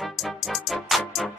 Música